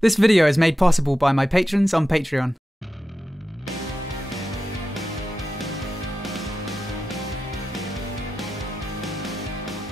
This video is made possible by my patrons on Patreon.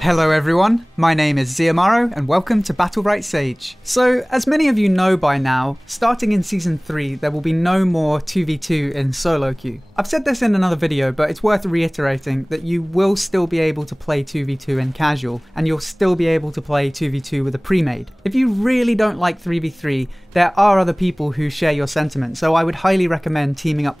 Hello everyone, my name is Xiomaro and welcome to Battlerite Sage. So, as many of you know by now, starting in Season 3 there will be no more 2v2 in solo queue. I've said this in another video, but it's worth reiterating that you will still be able to play 2v2 in casual, and you'll still be able to play 2v2 with a pre-made. If you really don't like 3v3, there are other people who share your sentiment, so I would highly recommend teaming up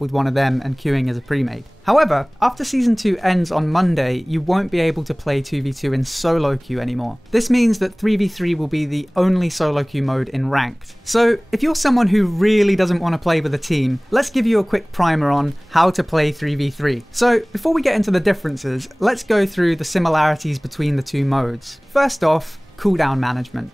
with one of them and queuing as a pre-made. However, after Season 2 ends on Monday, you won't be able to play 2v2 in solo queue anymore. This means that 3v3 will be the only solo queue mode in Ranked. So if you're someone who really doesn't want to play with a team, let's give you a quick primer on how to play 3v3. So before we get into the differences, let's go through the similarities between the two modes. First off, cooldown management.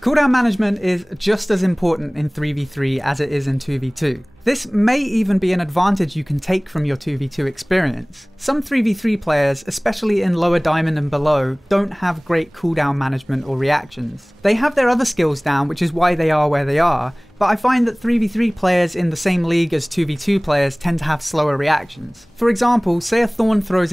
Cooldown management is just as important in 3v3 as it is in 2v2. This may even be an advantage you can take from your 2v2 experience. Some 3v3 players, especially in lower diamond and below, don't have great cooldown management or reactions. They have their other skills down, which is why they are where they are, but I find that 3v3 players in the same league as 2v2 players tend to have slower reactions. For example, say a Thorn throws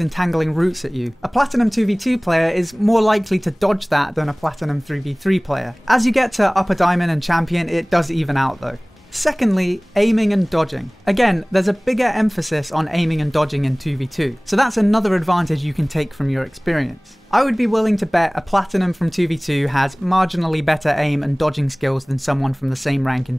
entangling roots at you. A Platinum 2v2 player is more likely to dodge that than a Platinum 3v3 player. As you get to Upper Diamond and Champion, it does even out though. Secondly, aiming and dodging. Again, there's a bigger emphasis on aiming and dodging in 2v2, so that's another advantage you can take from your experience. I would be willing to bet a Platinum from 2v2 has marginally better aim and dodging skills than someone from the same rank in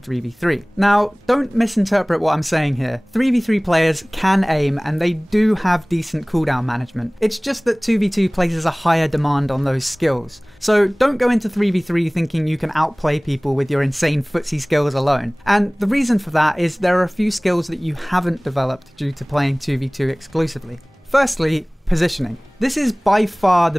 3v3. Now, don't misinterpret what I'm saying here. 3v3 players can aim and they do have decent cooldown management. It's just that 2v2 places a higher demand on those skills. So don't go into 3v3 thinking you can outplay people with your insane footsie skills alone. And the reason for that is there are a few skills that you haven't developed due to playing 2v2 exclusively. Firstly, positioning. This is by far the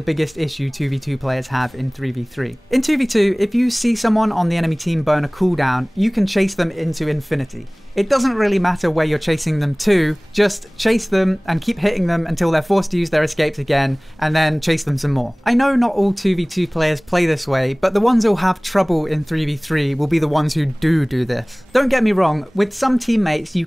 biggest issue 2v2 players have in 3v3. In 2v2, if you see someone on the enemy team burn a cooldown, you can chase them into infinity. It doesn't really matter where you're chasing them to, just chase them and keep hitting them until they're forced to use their escapes again, and then chase them some more. I know not all 2v2 players play this way, but the ones who'll have trouble in 3v3 will be the ones who do do this. Don't get me wrong, with some teammates you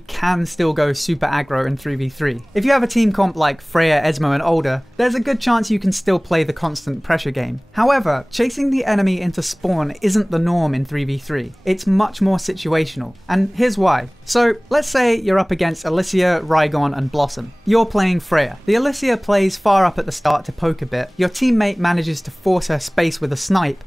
can still go super aggro in 3v3. If you have a team comp like Freya, Ezmo and Oldur, there's a good chance you can still play the constant pressure game. However, chasing the enemy into spawn isn't the norm in 3v3. It's much more situational, and here's why. So let's say you're up against Alysia, Raigon and Blossom. You're playing Freya. The Alysia plays far up at the start to poke a bit. Your teammate manages to force her space with a snipe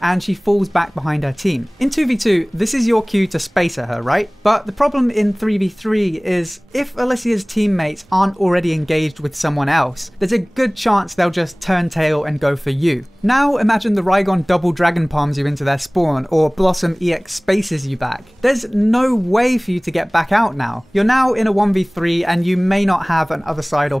and she falls back behind her team. In 2v2, this is your cue to spacer her, right? But the problem in 3v3 is if Alysia's teammates aren't already engaged with someone else, there's a good chance they'll just turn tail and go for you. Now imagine the Raigon double dragon palms you into their spawn or Blossom EX spaces you back. There's no way for you to get back out now. You're now in a 1v3 and you may not have an other side or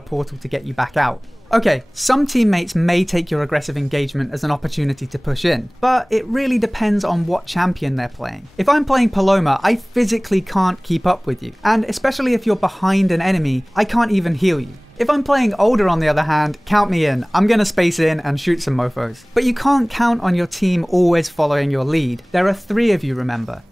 portal to get you back out. Okay, some teammates may take your aggressive engagement as an opportunity to push in, but it really depends on what champion they're playing. If I'm playing Poloma, I physically can't keep up with you, and especially if you're behind an enemy, I can't even heal you. If I'm playing Oldur on the other hand, count me in. I'm gonna space in and shoot some mofos. But you can't count on your team always following your lead. There are three of you, remember.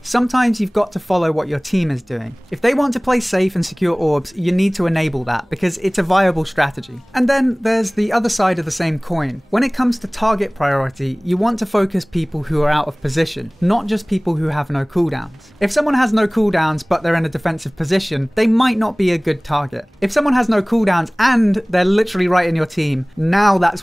Sometimes you've got to follow what your team is doing. If they want to play safe and secure orbs, you need to enable that because it's a viable strategy. And then there's the other side of the same coin. When it comes to target priority, you want to focus people who are out of position, not just people who have no cooldowns. If someone has no cooldowns but they're in a defensive position, they might not be a good target. If someone has no cooldowns and they're literally right in your team, now that's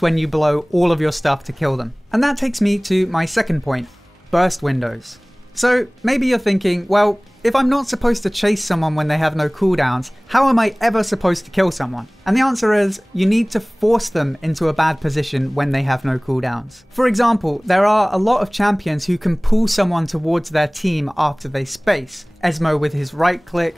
when you blow all of your stuff to kill them. And that takes me to my second point, burst windows. So maybe you're thinking, well, if I'm not supposed to chase someone when they have no cooldowns, how am I ever supposed to kill someone? And the answer is, you need to force them into a bad position when they have no cooldowns. For example, there are a lot of champions who can pull someone towards their team after they space. Ezmo with his right click,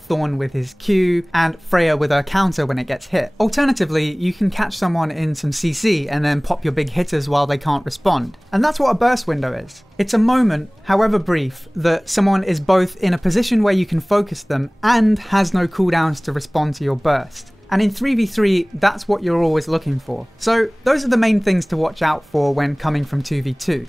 Thorn with his Q, and Freya with her counter when it gets hit. Alternatively, you can catch someone in some CC and then pop your big hitters while they can't respond. And that's what a burst window is. It's a moment, however brief, that someone is both in a position where you can focus them and has no cooldowns to respond to your burst. And in 3v3, that's what you're always looking for. So those are the main things to watch out for when coming from 2v2.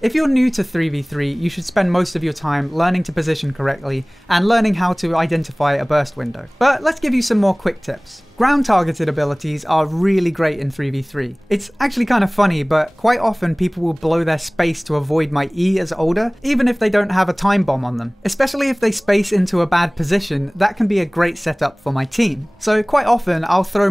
If you're new to 3v3, you should spend most of your time learning to position correctly and learning how to identify a burst window. But let's give you some more quick tips. Ground targeted abilities are really great in 3v3. It's actually kind of funny, but quite often people will blow their space to avoid my E as Oldur, even if they don't have a time bomb on them. Especially if they space into a bad position, that can be a great setup for my team. So quite often I'll throw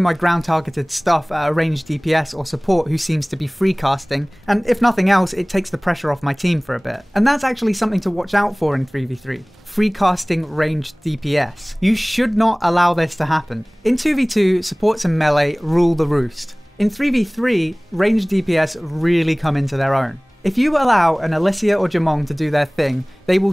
my ground targeted stuff at a ranged DPS or support who seems to be free casting, and if nothing else, it takes the pressure off my team for a bit. And that's actually something to watch out for in 3v3 free casting ranged DPS. You should not allow this to happen. In 2v2, supports and melee rule the roost. In 3v3, ranged DPS really come into their own. If you allow an Alysia or Jumong to do their thing, they will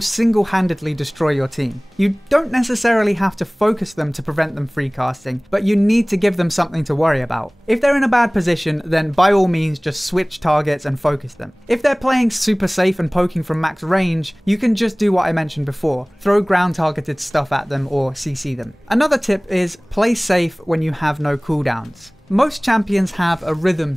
single-handedly destroy your team. You don't necessarily have to focus them to prevent them free casting, but you need to give them something to worry about. If they're in a bad position, then by all means just switch targets and focus them. If they're playing super safe and poking from max range, you can just do what I mentioned before, throw ground targeted stuff at them or CC them. Another tip is play safe when you have no cooldowns. Most champions have a rhythm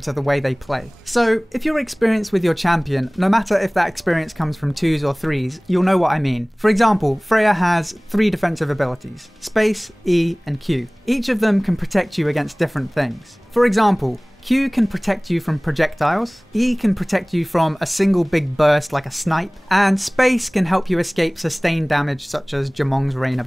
to the way they play. So if you're experienced with your champion, no matter if that experience comes from twos or threes, you'll know what I mean. For example, Freya has three defensive abilities, space, E, and Q. Each of them can protect you against different things. For example, Q can protect you from projectiles, E can protect you from a single big burst like a snipe, and Space can help you escape sustained damage such as Jumong's Rain of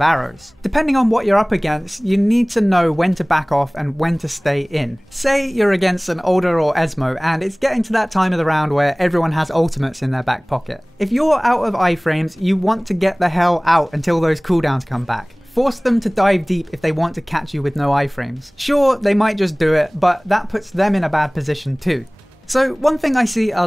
Arrows. Depending on what you're up against, you need to know when to back off and when to stay in. Say you're against an Oldur or Ezmo and it's getting to that time of the round where everyone has ultimates in their back pocket. If you're out of iframes, you want to get the hell out until those cooldowns come back. Force them to dive deep if they want to catch you with no iframes. Sure, they might just do it, but that puts them in a bad position too. So one thing I see a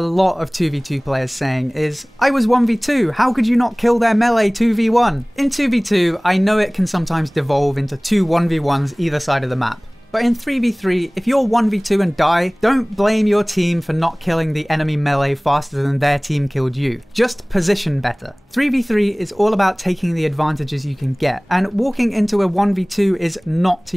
lot of 2v2 players saying is, I was 1v2, how could you not kill their melee 2v1? In 2v2, I know it can sometimes devolve into two 1v1s either side of the map. But in 3v3, if you're 1v2 and die, don't blame your team for not killing the enemy melee faster than their team killed you. Just position better. 3v3 is all about taking the advantages you can get, and walking into a 1v2 is not to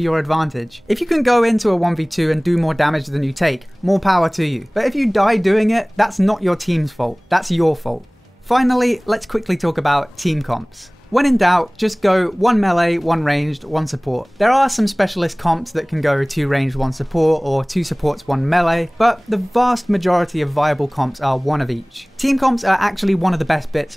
your advantage. If you can go into a 1v2 and do more damage than you take, more power to you. But if you die doing it, that's not your team's fault, that's your fault. Finally, let's quickly talk about team comps. When in doubt, just go one melee, one ranged, one support. There are some specialist comps that can go two ranged, one support, or two supports, one melee, but the vast majority of viable comps are one of each. Team comps are actually one of the best bits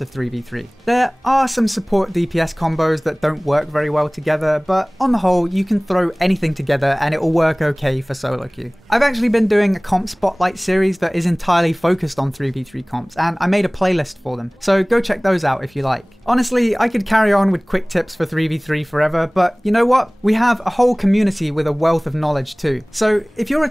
of 3v3. There are some support DPS combos that don't work very well together, but on the whole, you can throw anything together and it will work okay for solo queue. I've actually been doing a comp spotlight series that is entirely focused on 3v3 comps, and I made a playlist for them, so go check those out if you like. Honestly, I could carry on with quick tips for 3v3 forever, but you know what? We have a whole community with a wealth of knowledge too. So if you're a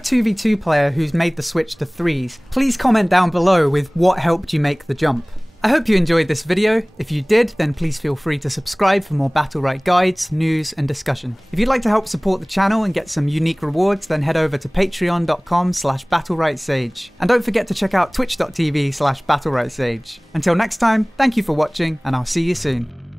2v2 player who's made the switch to 3s, please comment down below with what helped you make the jump. I hope you enjoyed this video. If you did, then please feel free to subscribe for more Battlerite guides, news, and discussion. If you'd like to help support the channel and get some unique rewards, then head over to patreon.com slash battleritesage. And don't forget to check out twitch.tv slash battleritesage. Until next time, thank you for watching, and I'll see you soon.